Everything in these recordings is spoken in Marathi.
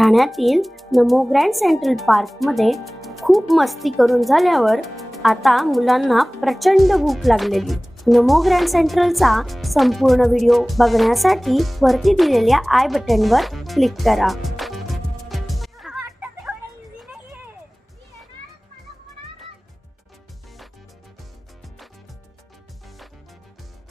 ठाण्यातील नमो ग्रँड सेंट्रल पार्कमध्ये खूप मस्ती करून झाल्यावर आता मुलांना प्रचंड भूक लागलेली. नमो ग्रँड सेंट्रलचा संपूर्ण व्हिडिओ बघण्यासाठी वरती दिलेल्या आय बटनवर क्लिक करा.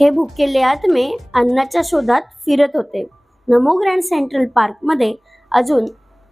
हे भुकेले आत्मे अन्नाच्या शोधात फिरत होते. नमो ग्रँड सेंट्रल पार्कमध्ये अजून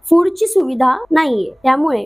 फूडची सुविधा नाहीये. त्यामुळे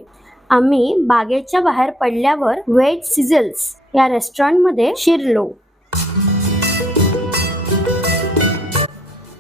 आम्ही बागेच्या बाहेर पडल्यावर वेट सिझल्स या रेस्टॉरंटमध्ये शिरलो.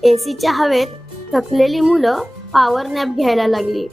एसीच्या हवेत थकलेली मुलं पॉवर नॅप घ्यायला लागली.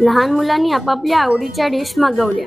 लहान मुलांनी आपापल्या आवडीच्या डिश मागवल्या.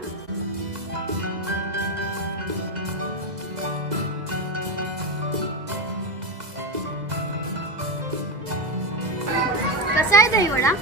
कसा आहे दहीवडा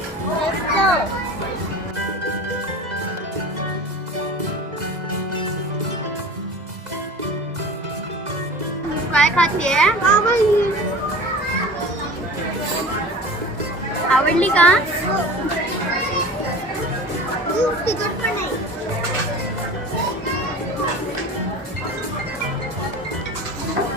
काय खाते आवडली का? तिखट पण आहे.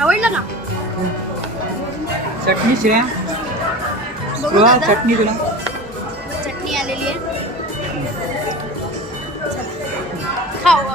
आवडलं का? चटणी श्रेया स्पृहा चटणी तुला. चटणी आलेली आहे.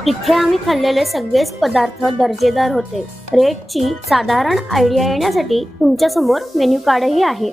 इथे आम्ही खाल्लेले सगळेच पदार्थ दर्जेदार होते. रेटची साधारण आयडिया येण्यासाठी तुमच्यासमोर मेन्यू कार्डही आहे.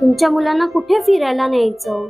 तुमच्या मुलांना कुठे फिरायला न्यायचं?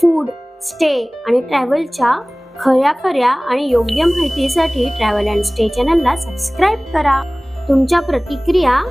फूड स्टे आणि ट्रॅव्हलच्या खऱ्या खऱ्या आणि योग्य माहितीसाठी ट्रॅव्हल अँड स्टे चॅनलला सबस्क्राईब करा. तुमच्या प्रतिक्रिया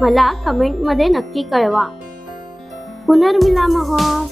मला कमेंटमध्ये नक्की कळवा. पुनर्मिलामः.